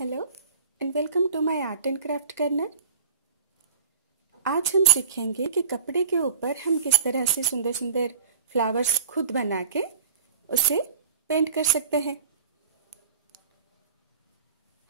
Hello and welcome to my art and craft corner आज हम सीखेंगे कि कपड़े के ऊपर हम किस तरह से सुंदर सुंदर फ्लावर्स खुद बना के उसे पेंट कर सकते हैं।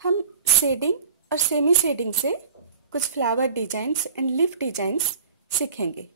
हम शेडिंग और सेमी शेडिंग से कुछ flower designs and leaf designs सीखेंगे।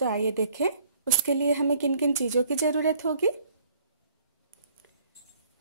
तो आइए देखें, उसके लिए हमें किन किन चीज़ों की ज़रूरत होगी।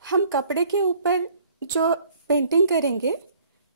हम कपड़े के ऊपर जो पेंटिंग करेंगे,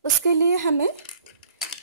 उसके लिए हमें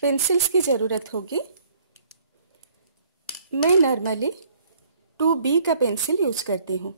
पेंसिल्स की ज़रूरत होगी। मैं नॉर्मली टू बी का पेंसिल यूज़ करती हूँ।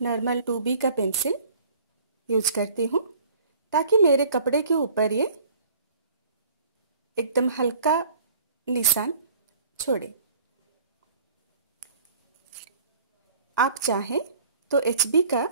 नॉर्मल टू बी का पेंसिल यूज़ करती हूँ, ताकि मेरे कपड़े के ऊपर ये एकदम हल्का निशान छोड़े। आप चाहें तो एच बी का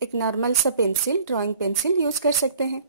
एक नॉर्मल सा पेंसिल ड्राइंग पेंसिल यूज़ कर सकते हैं।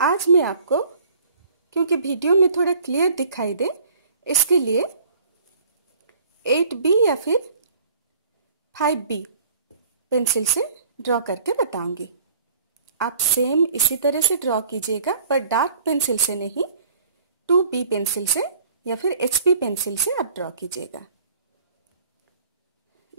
आज मैं आपको, क्योंकि वीडियो में थोड़ा क्लियर दिखाई दे, इसके लिए 8B या फिर 5B पेंसिल से ड्रॉ करके बताऊँगी। आप सेम इसी तरह से ड्रॉ कीजिएगा, पर डार्क पेंसिल से नहीं। टू बी पेंसिल से या फिर एचपी पेंसिल से आप ड्रॉ कीजिएगा।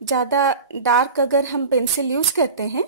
ज़्यादा डार्क अगर हम पेंसिल यूज़ करते हैं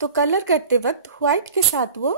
तो कलर करते वक्त व्हाइट के साथ वो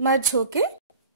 मर्ज होके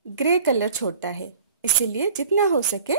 ग्रे कलर छोड़ता है। इसीलिए जितना हो सके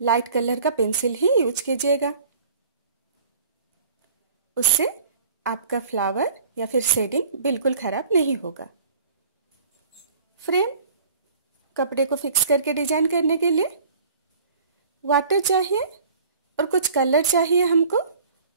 लाइट कलर का पेंसिल ही यूज़ कीजिएगा। उससे आपका फ्लावर या फिर शेडिंग बिल्कुल खराब नहीं होगा। फ्रेम कपड़े को फिक्स करके डिज़ाइन करने के लिए। वाटर चाहिए और कुछ कलर चाहिए हमको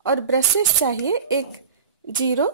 और ब्रशेस चाहिए, एक ज़ीरो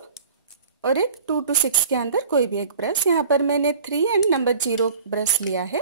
और एक टू टू सिक्स के अंदर कोई भी एक ब्रश यहाँ पर मैंने three and number zero brush लिया है।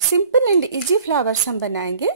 सिंपल एंड इजी फ्लावर्स हम बनाएँगे।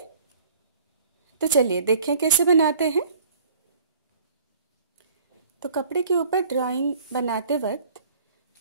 तो चलिए देखें कैसे बनाते हैं। तो कपड़े के ऊपर ड्राइंग बनाते वक्त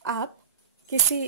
आप किसी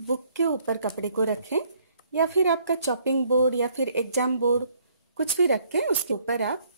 बुक के ऊपर कपड़े को रखें, या फिर आपका चॉपिंग बोर्ड या फिर एग्ज़ाम बोर्ड कुछ भी रख के उसके ऊपर आप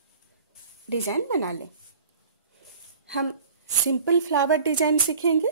डिज़ाइन बना लें। हम सिंपल फ्लावर डिज़ाइन सीखेंगे,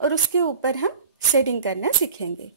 और उसके ऊपर हम शेडिंग करना सीखेंगे।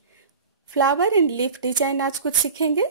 फ्लावर एंड लीफ डिज़ाइन आज कुछ सीखेंगे।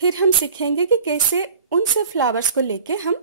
फिर हम सीखेंगे कि कैसे उन सब फ्लावर्स को लेके हम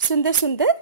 सुंदर सुंदर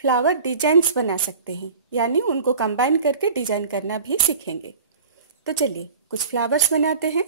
फ्लावर डिजाइन्स बना सकते हैं, यानी उनको कंबाइन करके डिज़ाइन करना भी सीखेंगे। तो चलिए कुछ फ्लावर्स बनाते हैं।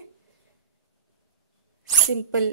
सिंपल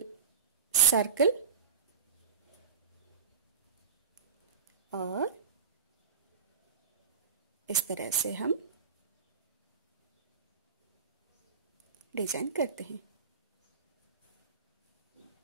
सर्कल और इस तरह से हम डिज़ाइन करते हैं।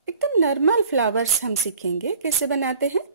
एकदम नॉर्मल फ्लावर्स हम सीखेंगे, कैसे बनाते हैं।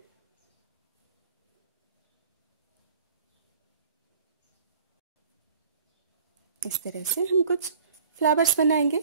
इस तरह से हम कुछ फ्लावर्स बनाएँगे।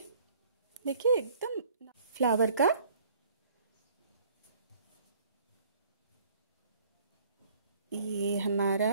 देखिए, एकदम फ्लावर का ये हमारा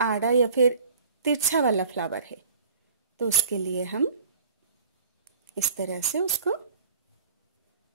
आड़ा या फिर तिरछा वाला फ्लावर है। तो उसके लिए हम इस तरह से उसको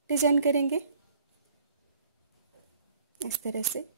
डिज़ाइन करेंगे। इस तरह से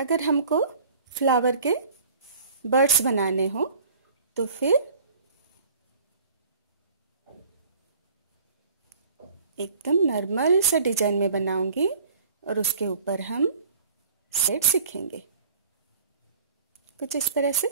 अगर हमको फ्लावर के बर्ड्स बनाने हो तो फिर एकदम नॉर्मल सा डिज़ाइन में बनाऊँगी और उसके ऊपर हम सेट सीखेंगे। कुछ इस तरह से।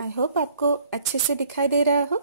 आई होप आपको अच्छे से दिखाई दे रहा हो।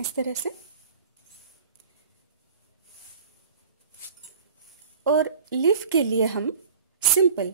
इस तरह से। और लिफ के लिए हम सिंपल।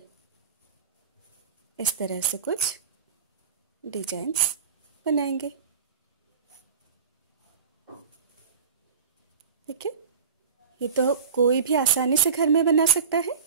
इस तरह से कुछ डिजाइन्स बनाएँगे। ठीक है ये तो कोई भी आसानी से घर में बना सकता है।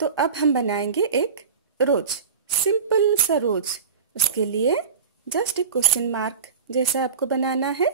तो अब हम बनाएँगे एक रोज, सिंपल सा रोज। उसके लिए जस्ट एक क्वेश्चन मार्क जैसा आपको बनाना है।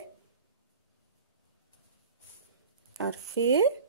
और फिर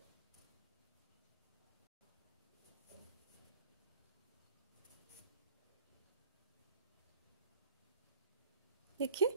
देखिए,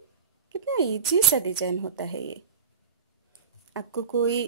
कितना इजी सा डिज़ाइन होता है ये। आपको कोई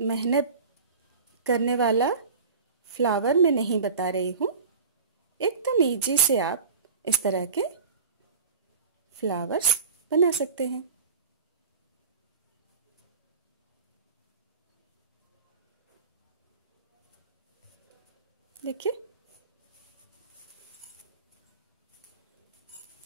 मेहनत करने वाला फ्लावर में नहीं बता रही हूँ। एकदम इजी से आप इस तरह के फ्लावर्स बना सकते हैं। देखिए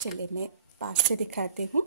चलिए मैं पास से दिखाती हूँ।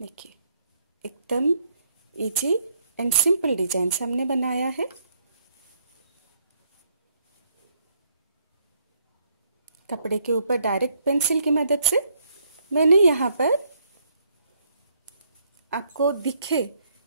देखिए, एकदम इजी एंड सिंपल डिज़ाइन हमने बनाया है। कपड़े के ऊपर डायरेक्ट पेंसिल की मदद से मैंने यहाँ पर आपको दिखे,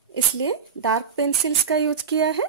इसलिए डार्क पेंसिल्स का यूज़ किया है।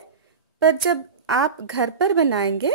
पर जब आप घर पर बनाएँगे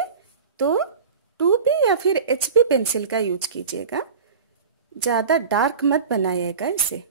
तो टू बी या फिर एच बी पेंसिल का यूज़ कीजिएगा। ज़्यादा डार्क मत बनाइएगा इसे।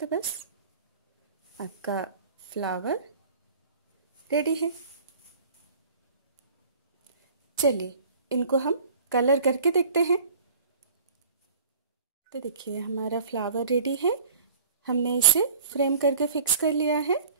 तो बस, आपका फ्लावर रेडी है। चलिए, इनको हम कलर करके देखते हैं। तो देखिए, हमारा फ्लावर रेडी है। हमने इसे फ्रेम करके फिक्स कर लिया है।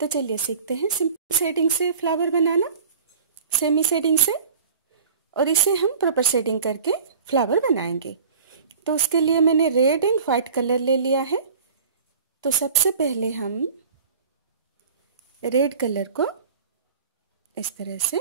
तो चलिए सीखते हैं सिंपल शेडिंग से फ्लावर बनाना। सेमी शेडिंग से। और इसे हम प्रॉपर शेडिंग करके फ्लावर बनाएँगे। तो उसके लिए मैंने रेड एंड व्हाइट कलर ले लिया है। तो सबसे पहले हम रेड कलर को इस तरह से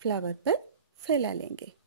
फ्लावर पर फैला लेंगे।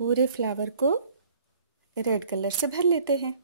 पूरे फ्लावर को रेड कलर से भर लेते हैं।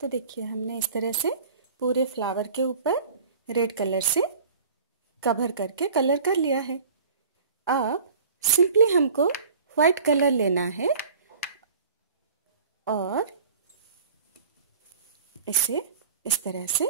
तो देखिए, हमने इस तरह से पूरे फ्लावर के ऊपर रेड कलर से कवर करके कलर कर लिया है। अब सिंपली हमको व्हाइट कलर लेना है और इसे इस तरह से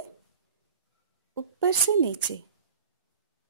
ऊपर से नीचे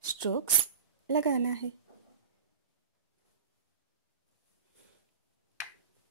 स्ट्रोक्स लगाना है।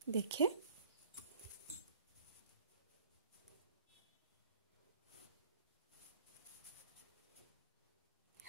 देखिए।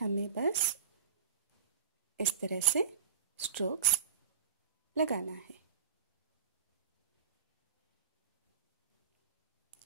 हमें बस इस तरह से स्ट्रोक्स लगाना है।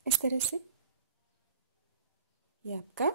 इस तरह से। ये आपका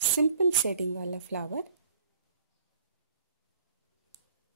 सिंपल शेडिंग वाला फ्लावर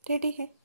रेडी है।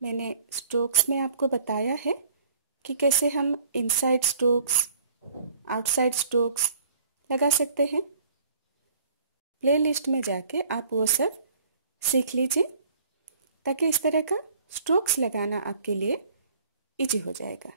मैंने स्ट्रोक्स में आपको बताया है कि कैसे हम इनसाइड स्ट्रोक्स आउटसाइड स्ट्रोक्स लगा सकते हैं। प्ले लिस्ट में जाके आप वो सब सीख लीजिए, ताकि इस तरह का स्ट्रोक्स लगाना आपके लिए इजी हो जाएगा।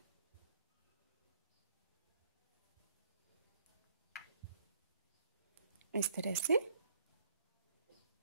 इस तरह से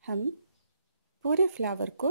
हम पूरे फ्लावर को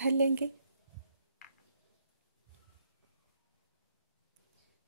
भर लेंगे।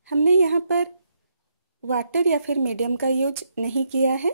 हमने यहाँ पर वाटर या फिर मीडियम का यूज़ नहीं किया है।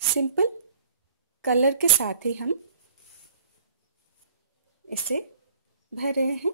सिंपल कलर के साथ ही हम इसे भर रहे हैं।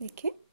देखिए।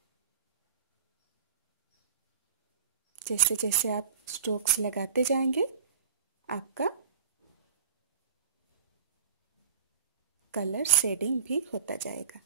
जैसे जैसे आप स्ट्रोक्स लगाते जाएँगे, आपका कलर शेडिंग भी होता जाएगा।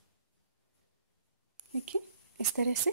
देखिए, इस तरह से।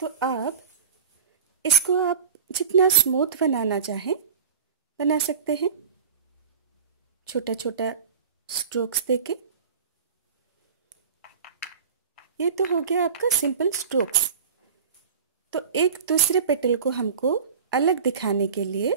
तो अब इसको आप जितना स्मूथ बनाना चाहें, बना सकते हैं। छोटा छोटा स्ट्रोक्स देके। ये तो हो गया आपका सिंपल स्ट्रोक्स तो एक दूसरे पेटल को हमको अलग दिखाने के लिए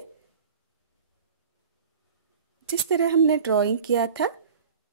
जिस तरह हमने ड्राइंग किया था,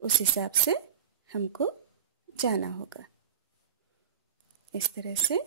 उस हिसाब से हमको जाना होगा। इस तरह से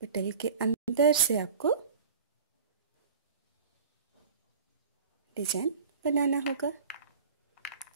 पेटल के अंदर से आपको डिज़ाइन बनाना होगा।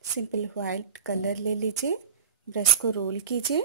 सिंपल व्हाइट कलर ले लीजिए ब्रश को रोल कीजिए।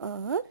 और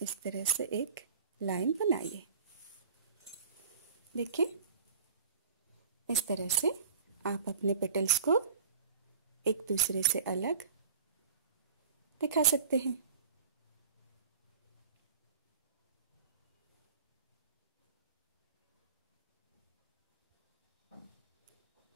इस तरह से एक लाइन बनाइए। देखिए, इस तरह से आप अपने पेटल्स को एक दूसरे से अलग दिखा सकते हैं।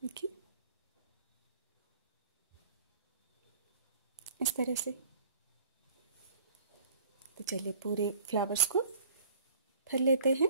देखिए, इस तरह से। चलिए पूरे फ्लावर्स को भर लेते हैं।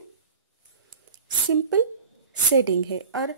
सिंपल सेडिंग है और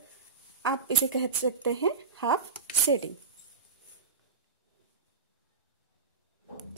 आप इसे कह सकते हैं half shading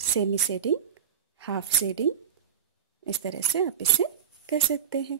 semi shading half shading इस तरह से आप इसे कह सकते हैं।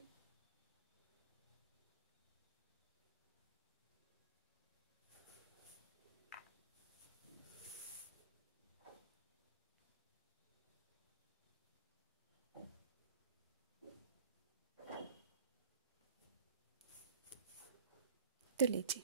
तो लीजिए।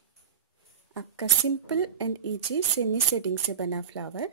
आपका simple and easy semi shading से बना फ्लावर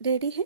रेडी है?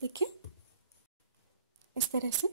देखिए। इस तरह से।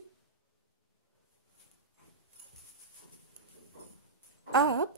आप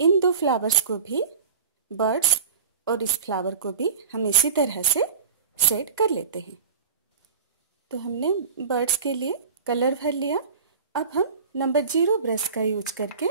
इन दो फ्लावर्स को भी बर्ड्स और इस फ्लावर को भी हम इसी तरह से सेट कर लेते हैं। तो हमने बर्ड्स के लिए कलर भर लिया। अब हम नंबर ज़ीरो ब्रश का यूज़ करके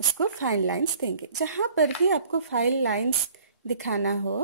उसको फाइन लाइंस देंगे। जहाँ पर भी आपको फाइन लाइंस दिखाना हो,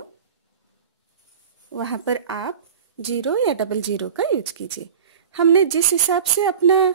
वहाँ पर आप ज़ीरो या डबल ज़ीरो का यूज़ कीजिए। हमने जिस हिसाब से अपना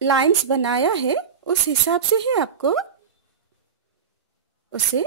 लाइंस बनाया है, उस हिसाब से ही आपको उसे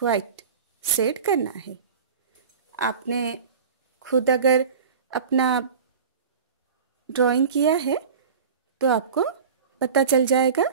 व्हाइट सेट करना है। आपने खुद अगर अपना ड्राइंग किया है तो आपको पता चल जाएगा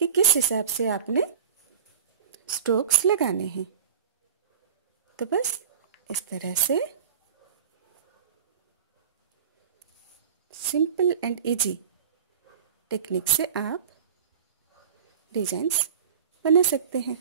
कि किस हिसाब से आपने स्ट्रोक्स लगाने हैं। तो बस इस तरह से सिंपल एंड इजी टेक्निक से आप डिजाइंस बना सकते हैं।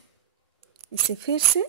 इसे फिर से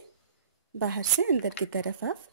बाहर से अंदर की तरफ़ आप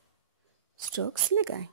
स्ट्रोक्स लगाएँ।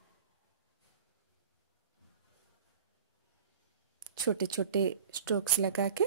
छोटे छोटे स्ट्रोक्स लगा के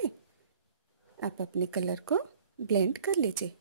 आप अपने कलर को ब्लेंड कर लीजिए।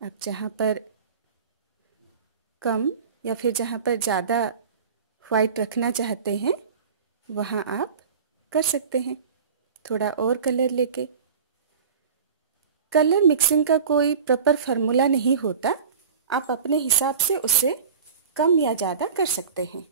आप जहाँ पर कम या फिर जहाँ पर ज़्यादा वाइट रखना चाहते हैं वहाँ आप कर सकते हैं। थोड़ा और कलर लेके। कलर मिक्सिंग का कोई प्रॉपर फार्मूला नहीं होता। आप अपने हिसाब से उसे कम या ज़्यादा कर सकते हैं।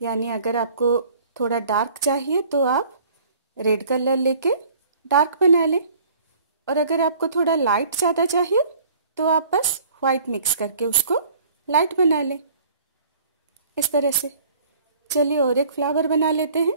यानी अगर आपको थोड़ा डार्क चाहिए तो आप रेड कलर लेके डार्क बना लें। और अगर आपको थोड़ा लाइट ज़्यादा चाहिए तो आप बस वाइट मिक्स करके उसको लाइट बना लें। इस तरह से। चलिए और एक फ्लावर बना लेते हैं।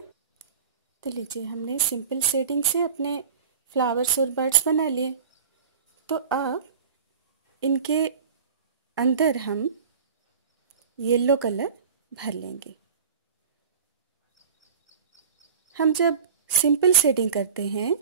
तो लीजिए हमने सिंपल सेटिंग से अपने फ्लावर्स और बर्ड्स बना लिए। तो अब इनके अंदर हम येलो कलर भर लेंगे। हम जब सिंपल शेडिंग करते हैं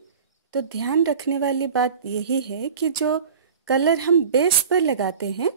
तो ध्यान रखने वाली बात यही है कि जो कलर हम बेस पर लगाते हैं,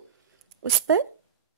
उस पर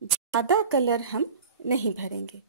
ज़्यादा कलर हम नहीं भरेंगे।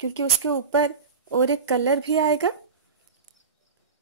क्योंकि उसके ऊपर और एक कलर भी आएगा।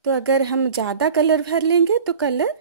तो अगर हम ज़्यादा कलर भर लेंगे तो कलर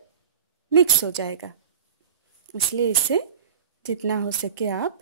मिक्स हो जाएगा। इसलिए इसे जितना हो सके आप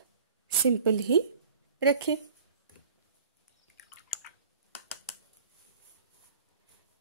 सिंपल ही रखें।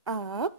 आप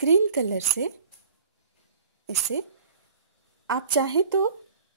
ग्रीन कलर से इसे, आप चाहें तो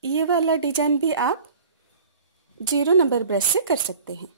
ये वाला डिज़ाइन भी आप ज़ीरो नंबर ब्रश से कर सकते हैं।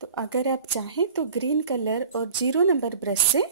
तो अगर आप चाहें तो ग्रीन कलर और ज़ीरो नंबर ब्रश से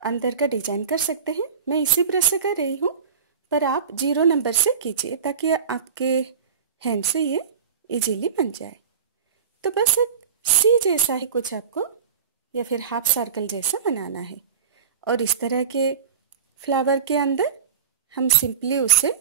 अंदर का डिज़ाइन कर सकते हैं। मैं इसी ब्रश से कर रही हूँ, पर आप ज़ीरो नंबर से कीजिए ताकि आपके हैंड से ये इजीली बन जाए। तो बस एक सी जैसा ही कुछ आपको या फिर हाफ़ सर्कल जैसा बनाना है। और इस तरह के फ्लावर के अंदर हम सिंपली उसे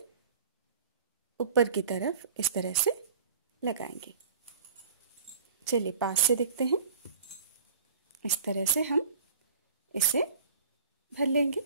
ऊपर की तरफ़ इस तरह से लगाएँगे। चलिए पास से देखते हैं। इस तरह से हम इसे भर लेंगे।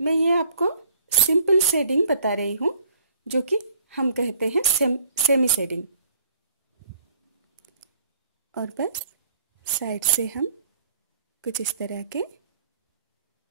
मैं ये आपको सिंपल शेडिंग बता रही हूँ, जो कि हम कहते हैं सेम, सेमी शेडिंग। और बस साइड से हम कुछ इस तरह के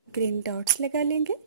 ग्रीन डॉट्स लगा लेंगे।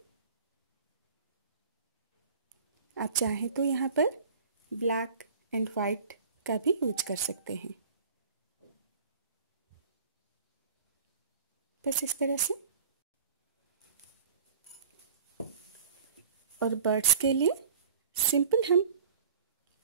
आप चाहें तो यहाँ पर ब्लैक एंड वाइट का भी यूज़ कर सकते हैं। बस इस तरह से। और बर्ड्स के लिए सिंपल हम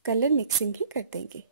कलर मिक्सिंग ही कर देंगे।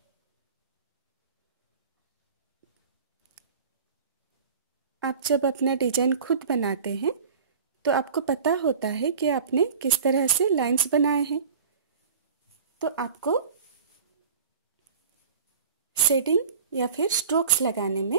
आप जब अपना डिज़ाइन खुद बनाते हैं तो आपको पता होता है कि आपने किस तरह से लाइंस बनाए हैं। तो आपको शेडिंग या फिर स्ट्रोक्स लगाने में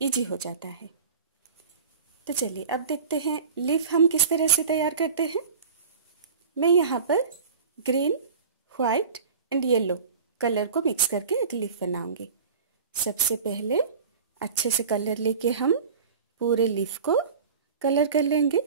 इजी हो जाता है। तो चलिए, अब देखते हैं लीफ हम किस तरह से तैयार करते हैं। मैं यहाँ पर green white and yellow colour को मिक्स करके एक लीफ बनाऊँगी। सबसे पहले अच्छे से कलर लेके हम पूरे लीफ को कलर कर लेंगे।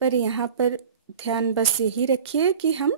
पर यहाँ पर ध्यान बस यही रखिए कि हम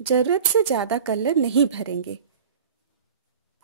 ज़रूरत से ज़्यादा कलर नहीं भरेंगे।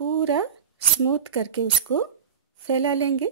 पूरा स्मूथ करके उसको फैला लेंगे।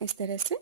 इस तरह से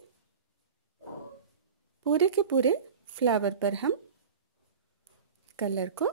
पूरे के पूरे फ्लावर पर हम कलर को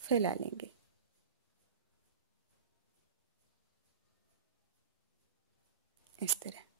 फैला लेंगे। इस तरह।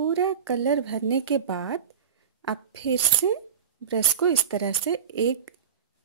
पूरा कलर भरने के बाद आप फिर से ब्रश को इस तरह से एक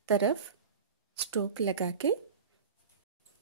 तरफ़ स्ट्रोक लगा के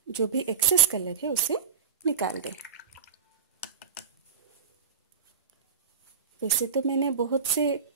जो भी एक्सेस कलर है उसे निकाल दें। वैसे तो मैंने बहुत से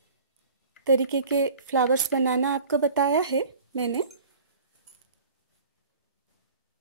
तरीके के फ्लावर्स बनाना आपको बताया है मैंने।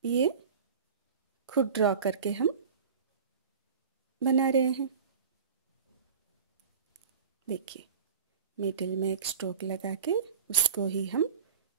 ये खुद ड्रॉ करके हम बना रहे हैं। देखिए मिडिल में एक स्ट्रोक लगा के उसको ही हम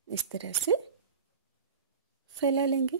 इस तरह से फैला लेंगे।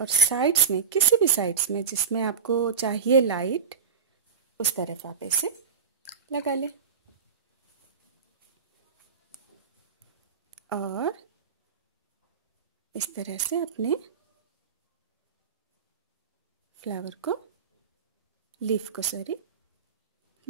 और साइड्स में, किसी भी साइड्स में जिसमें आपको चाहिए लाइट उस तरफ़ आप इसे लगा लें। और इस तरह से अपने फ्लावर को लीफ को सॉरी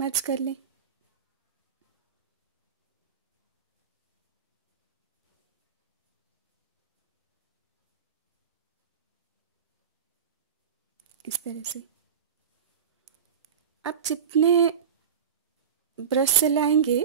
मैच कर लें। इस तरह से। आप जितने ब्रश से लाएँगे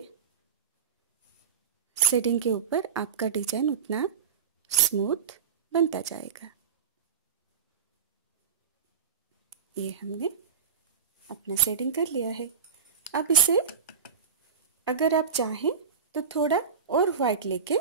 शेडिंग के ऊपर आपका डिज़ाइन उतना स्मूथ बनता जाएगा। ये हमने अपना शेडिंग कर लिया है। अब इसे अगर आप चाहें तो थोड़ा और वाइट लेके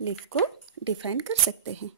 लीफ को डिफाइन कर सकते हैं।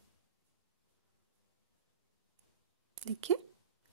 देखिए,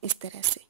इस तरह से।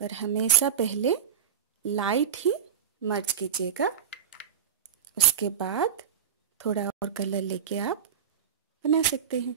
पर हमेशा पहले लाइट ही मर्ज कीजिएगा। उसके बाद थोड़ा और कलर लेके आप बना सकते हैं।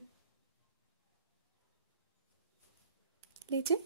लीजिए,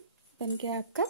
बन गया आपका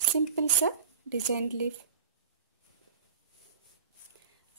सिंपल सा डिज़ाइन लीफ।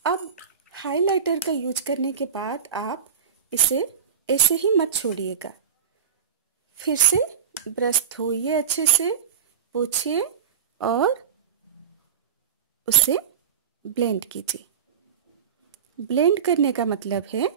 अब हाइलाइटर का यूज़ करने के बाद आप इसे, ऐसे ही मत छोड़िएगा। फिर से ब्रश धोइए अच्छे से, पोछिए और उसे ब्लेंड कीजिए। ब्लेंड करने का मतलब है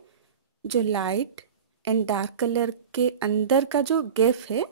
जो लाइट एंड डार्क कलर के अंदर का जो गैप है,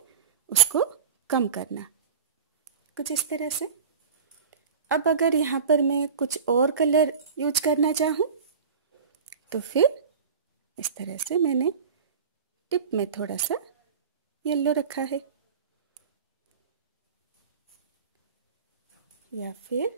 उसको कम करना। कुछ इस तरह से। अब अगर यहाँ पर मैं कुछ और कलर यूज़ करना चाहूँ तो फिर इस तरह से मैंने टिप में थोड़ा सा येलो रखा है। या फिर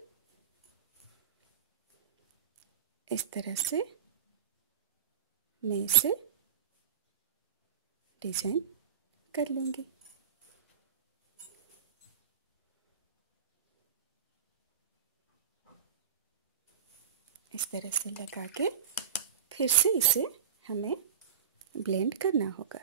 इस तरह से मैं इसे डिज़ाइन कर लूँगी। इस तरह से लगा के फिर से इसे हमें ब्लेंड करना होगा।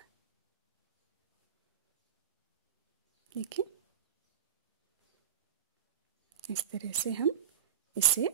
देखिए। इस तरह से हम इसे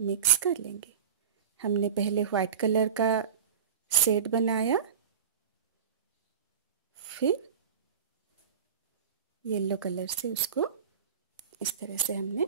मिक्स कर लेंगे। हमने पहले व्हाइट कलर का सेट बनाया। फिर येलो कलर से उसको इस तरह से हमने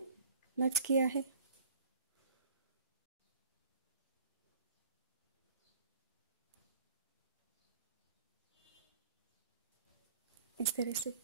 मच किया है। इस तरह से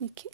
देखिए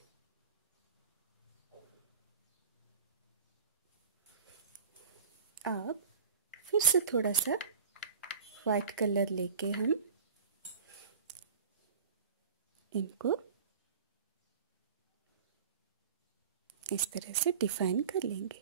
अब फिर से थोड़ा सा वाइट कलर लेके हम इनको इस तरह से डिफाइन कर लेंगे।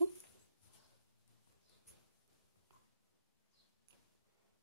देखिए।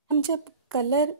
हम जब कलर,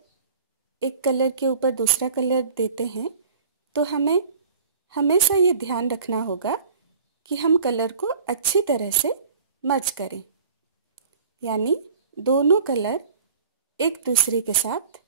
एक कलर के ऊपर दूसरा कलर देते हैं तो हमें, हमेशा ये ध्यान रखना होगा कि हम कलर को अच्छी तरह से मर्ज करें। यानी दोनों कलर एक दूसरे के साथ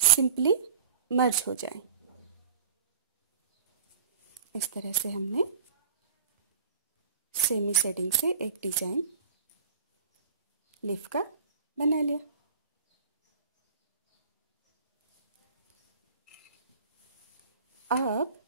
सिंपली मर्ज हो जाए। इस तरह से हमने सेमी शेडिंग से एक डिज़ाइन लीफ का बना लिया। अब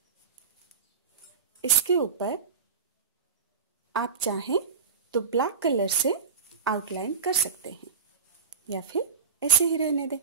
इसके ऊपर आप चाहें तो ब्लैक कलर से आउटलाइन कर सकते हैं या फिर ऐसे ही रहने दें।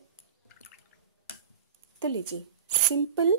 तो लीजिए, सिंपल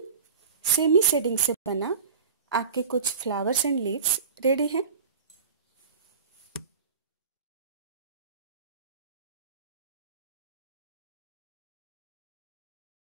सेमी शेडिंग से बना आपके कुछ फ्लावर्स एंड लीव्स रेडी हैं।